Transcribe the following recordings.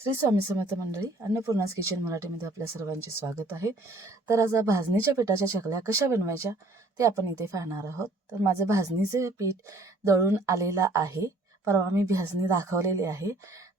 श्री स्वामी समर्थ मंडळी अन्नपूर्णास किचन मराठीमध्ये आपल्या सर्वांचे स्वागत आहे. तर आज भाजणीच्या पिठाच्या चकल्या कशा बनवायच्या ते आपण इथे पाहणार आहोत. तर माझं भाजणीचे पीठ दळून आलेलं आहे. परवा मी भाजणी दाखवलेली आहे.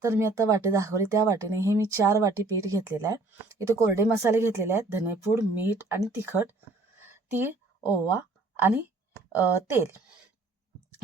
तर मी आता वाटी दाखवली. त्या वाटीने हे मी चार वाटी पीठ घेतलेलं आहे. इथे कोरडे मसाले घेतलेले आहेत. धनेपूड मीठ आणि तिखट तीळ ओवा आणि तेल.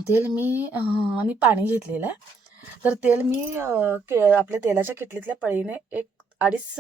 तेल मी आणि पाणी घेतलेलं आहे. तर तेल मी के आपल्या तेलाच्या किटलीतल्या पळीने एक अडीच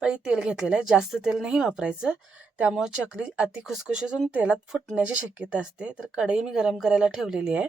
पळी तेल घेतलेलं आहे. जास्त तेल नाही वापरायचं. त्यामुळे चकली अति खुसखुशीतून तेलात फुटण्याची शक्यता असते. तर कढई मी गरम करायला ठेवलेली आहे.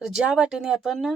तर ज्या वाटीने आपण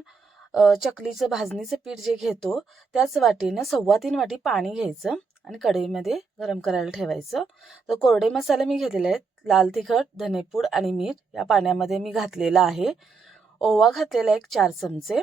चकलीचं भाजणीचं पीठ जे घेतो त्याच वाटीनं सव्वा तीन वाटी पाणी घ्यायचं आणि कढईमध्ये गरम करायला ठेवायचं. तर कोरडे मसाले मी घेतलेले आहेत. लाल तिखट धनेपूड आणि मीठ या पाण्यामध्ये मी घातलेला आहे. ओवा घातलेला एक चार चमचे.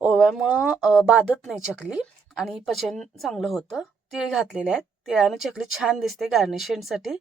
ओव्यामुळं बाधत नाही चकली आणि पचन चांगलं होतं. तीळ घातलेले आहेत. तिळाने चकली छान दिसते गार्निशिंगसाठी.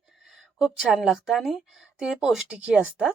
खूप छान लागतं आणि ते पौष्टिकही असतात.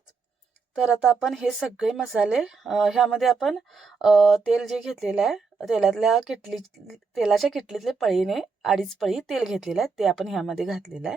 तर आता आपण हे सगळे मसाले ह्यामध्ये आपण तेल जे घेतलेलं आहे तेलातल्या किटली तेलाच्या किटलीतले पळीने अडीच पळी तेल घेतलेलं आहे ते आपण ह्यामध्ये घातलेलं आहे.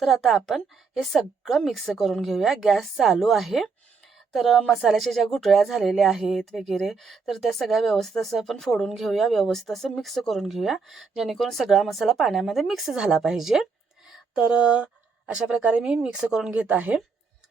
तर आता आपण हे सगळं मिक्स करून घेऊया. गॅस चालू आहे. तर मसाल्याच्या ज्या गुठळ्या झालेल्या आहेत वगैरे तर त्या सगळ्या व्यवस्थित असं आपण फोडून घेऊया व्यवस्थित असं मिक्स करून घेऊया जेणेकरून सगळा मसाला पाण्यामध्ये मिक्स झाला पाहिजे. तर अशा प्रकारे मी मिक्स करून घेत आहे.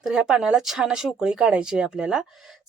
तर ह्या पाण्याला छान अशी उकळी काढायची आहे आपल्याला.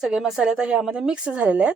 सगळे मसाले आता ह्यामध्ये मिक्स झालेले आहेत.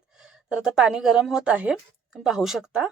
तर आता पाणी गरम होत आहे. तुम्ही पाहू शकता.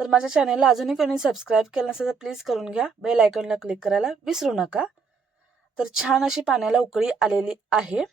तर माझ्या चॅनेलला अजूनही कोणी सबस्क्राईब केलं नसेल तर प्लीज करून घ्या. बेल आयकॉनला क्लिक करायला विसरू नका. तर छान अशी पाण्याला उकळी आलेली आहे.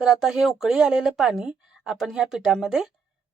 तर आता हे उकळी आलेलं पाणी आपण ह्या पिठामध्ये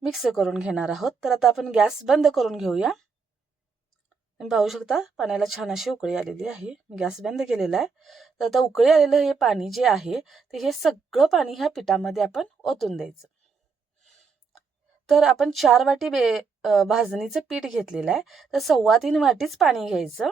मिक्स करून घेणार आहोत. तर आता आपण गॅस बंद करून घेऊया. तुम्ही पाहू शकता पाण्याला छान अशी उकळी आलेली आहे. गॅस बंद केलेला आहे. तर आता उकळी आलेलं हे पाणी जे आहे ते हे सगळं पाणी ह्या पिठामध्ये आपण ओतून द्यायचं. तर आपण चार वाटी बे भाजणीचं पीठ घेतलेलं आहे. तर सव्वा तीन वाटीच पाणी घ्यायचं.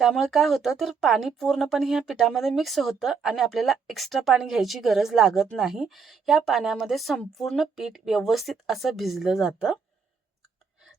त्यामुळे काय होतं तर पाणी पूर्णपणे ह्या पिठामध्ये मिक्स होतं आणि आपल्याला एक्स्ट्रा पाणी घ्यायची गरज लागत नाही. ह्या पाण्यामध्ये संपूर्ण पीठ व्यवस्थित असं भिजलं जातं.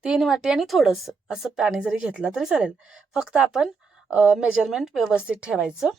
तीन वाटी आणि थोडंसं असं पाणी जरी घेतलं तरी चालेल. फक्त आपण मेजरमेंट व्यवस्थित ठेवायचं.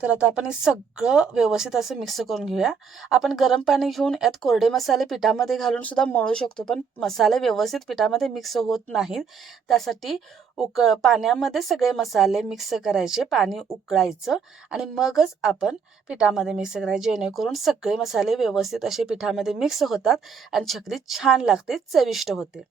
तर आता आपण हे सगळं व्यवस्थित असं मिक्स करून घेऊया. आपण गरम पाणी घेऊन यात कोरडे मसाले पिठामध्ये घालून सुद्धा मळू शकतो पण मसाले व्यवस्थित पिठामध्ये मिक्स होत नाहीत. त्यासाठी उक पाण्यामध्ये सगळे मसाले मिक्स करायचे पाणी उकळायचं आणि मगच आपण पिठामध्ये मिक्स करायचे जेणेकरून सगळे मसाले व्यवस्थित असे पिठामध्ये मिक्स होतात आणि चकली छान लागते चविष्ट होते.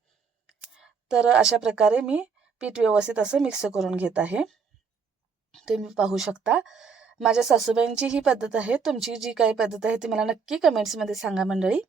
तर अशा प्रकारे मी पीठ व्यवस्थित असं मिक्स करून घेत आहे. तुम्ही पाहू शकता. माझ्या सासूबाईंची ही पद्धत आहे. तुमची जी काही पद्धत आहे ती मला नक्की कमेंट्समध्ये सांगा मंडळी.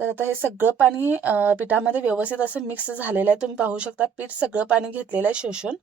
तर आता हे सगळं पाणी पिठामध्ये व्यवस्थित असं मिक्स झालेलं आहे. तुम्ही पाहू शकता पीठ सगळं पाणी घेतलेलं आहे शोषून.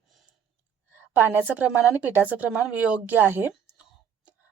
पाण्याचं प्रमाण आणि पिठाचं प्रमाण योग्य आहे.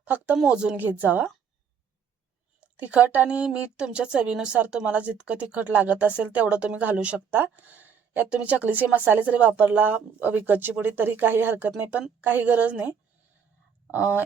फक्त मोजून घेत जावा. तिखट आणि मीठ तुमच्या चवीनुसार तुम्हाला जितकं तिखट लागत असेल तेवढं तुम्ही घालू शकता. यात तुम्ही चकलीचे मसाले जरी वापरला विकतची पुडी तरी काही हरकत नाही पण काही गरज नाही.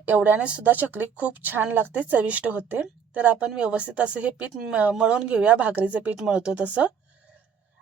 एवढ्याने सुद्धा चकली खूप छान लागते चविष्ट होते. तर आपण व्यवस्थित असं हे पीठ म- मळून घेऊया. भाकरीचं पीठ मळतो तसं.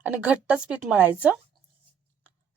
आणि घट्टच पीठ मळायचं.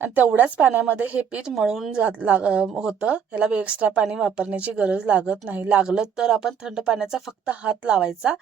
आणि तेवढ्याच पाण्यामध्ये हे पीठ मळून जात लाग होतं. ह्याला एक्स्ट्रा पाणी वापरण्याची गरज लागत नाही. लागलं तर आपण थंड पाण्याचा फक्त हात लावायचा.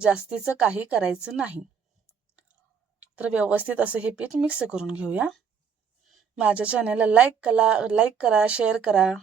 जास्तीचं काही करायचं नाही. तर व्यवस्थित असं हे पीठ मिक्स करून घेऊया. माझ्या चॅनेलला लाईक करा लाईक करा शेअर करा.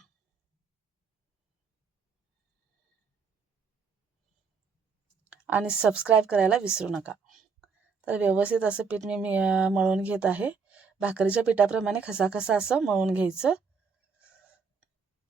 आणि सबस्क्राईब करायला विसरू नका. तर व्यवस्थित असं पीठ मी मळून घेत आहे. भाकरीच्या पिठाप्रमाणे खसाखसा असं मळून घ्यायचं.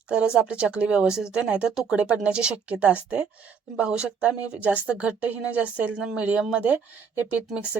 तरच आपली चकली व्यवस्थित होते नाहीतर तुकडे पडण्याची शक्यता असते. तुम्ही पाहू शकता मी जास्त घट्टही नाही जास्त एकदम मीडियममध्ये हे पीठ मिक्स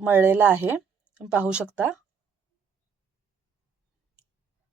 मळलेलं आहे. तुम्ही पाहू शकता.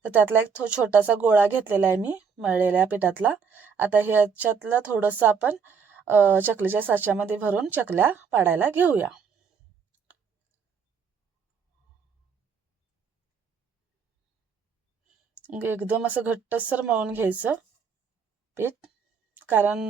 तर त्यातला एक थो छोटासा गोळा घेतलेला आहे मी मळलेल्या पिठातला. आता ह्याच्यातलं थोडंसं आपण चकलीच्या साच्यामध्ये भरून चकल्या पाडायला घेऊया. म्हणजे एकदम असं घट्टसर मळून घ्यायचं पीठ. कारण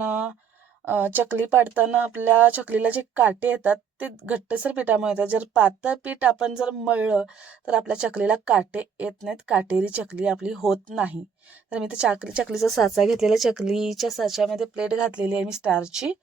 चकली पाडताना आपल्या चकलीला जे काटे येतात ते घट्टसर पिठामुळे येतात. जर पातळ पीठ आपण जर मळलं तर आपल्या चकलीला काटे येत नाहीत. काटेरी चकली आपली होत नाही. तर मी ते चाकली चकलीचा साचा घेतलेला चकलीच्या साच्यामध्ये प्लेट घातलेली आहे मी स्टारची.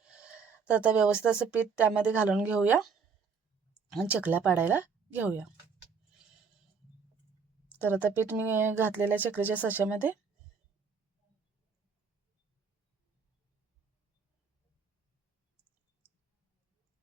तर आता व्यवस्थित असं पीठ त्यामध्ये घालून घेऊया आणि चकल्या पाडायला घेऊया. तर आता पीठ मी घातलेल्या चकलीच्या साच्यामध्ये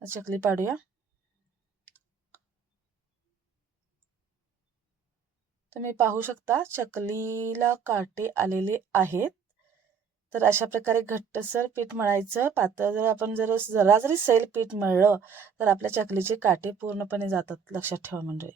चकली पाडूया. तुम्ही पाहू शकता चकलीला काटे आलेले आहेत. तर अशा प्रकारे घट्टसर पीठ मळायचं. पातळ जर आपण जर जरा जरी सैल पीठ मळलं तर आपल्या चकलीचे काटे पूर्णपणे जातात. लक्षात ठेवा म्हणजे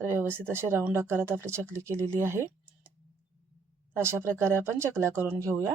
तर व्यवस्थित असे राऊंड आकारात आपली चकली केलेली आहे. अशा प्रकारे आपण चकल्या करून घेऊया.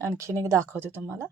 आणखीन एक दाखवते तुम्हाला.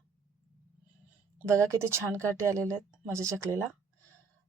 बघा किती छान काटे आलेले आहेत माझ्या चकलीला.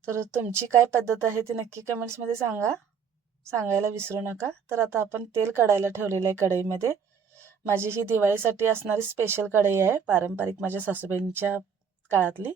तर तुमची काय पद्धत आहे ती नक्की कमेंट्समध्ये सांगा. सांगायला विसरू नका. तर आता आपण तेल काढायला ठेवलेलं आहे कढईमध्ये. माझी ही दिवाळीसाठी असणारी स्पेशल कढई आहे पारंपरिक माझ्या सासूबाईंच्या काळातली.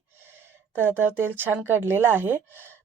तर आता तेल छान कढलेलं आहे.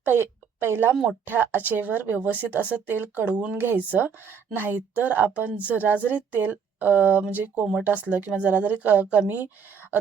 पै पहिला मोठ्या आचेवर व्यवस्थित असं तेल कडवून घ्यायचं. नाहीतर आपण जरा जरी तेल म्हणजे कोमट असलं किंवा जरा जरी क कमी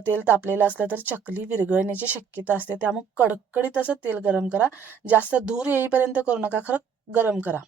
तेल तापलेलं असलं तर चकली विरघळण्याची शक्यता असते. त्यामुळे कडकडीत असं तेल गरम करा. जास्त धूर येईपर्यंत करू नका. खरं गरम करा.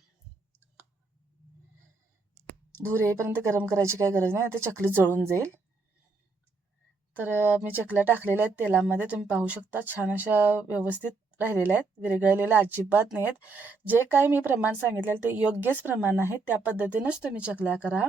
धूर येईपर्यंत गरम करायची काही गरज नाही. ते चकली जळून जाईल. तर मी चकल्या टाकलेल्या आहेत तेलामध्ये. तुम्ही पाहू शकता छान अशा व्यवस्थित राहिलेल्या आहेत. विरघळलेल्या अजिबात नाही आहेत जे काय मी प्रमाण सांगितलेलं ते योग्यच प्रमाण आहे. त्या पद्धतीनंच तुम्ही चकल्या करा.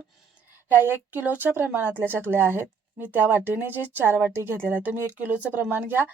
ह्या एक किलोच्या प्रमाणातल्या चकल्या आहेत. मी त्या वाटीने जे चार वाटी घेतलेल्या आहेत तुम्ही एक किलोचं प्रमाण घ्या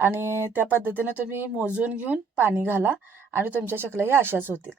आणि त्या पद्धतीने तुम्ही मोजून घेऊन पाणी घाला आणि तुमच्या चकल्या ह्या अशाच होतील.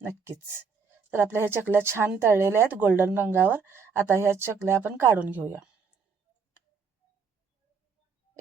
नक्कीच. तर आपल्या ह्या चकल्या छान तळलेल्या आहेत गोल्डन रंगावर. आता ह्या चकल्या आपण काढून घेऊया.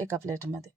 एका प्लेटमध्ये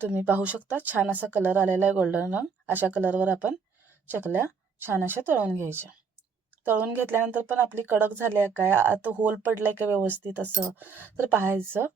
तुम्ही पाहू शकता छान असा कलर आलेला आहे गोल्डन रंग. अशा कलरवर आपण चकल्या छान अशा तळून घ्यायच्या. तळून घेतल्यानंतर पण आपली कडक झाली काय? आता होल पडलाय का व्यवस्थित असं? तर पाहायचं.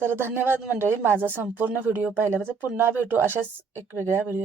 तर धन्यवाद मंडळी माझा संपूर्ण व्हिडिओ पाहिल्याबद्दल पुन्हा भेटू अशाच एक वेगळ्या व्हिडिओ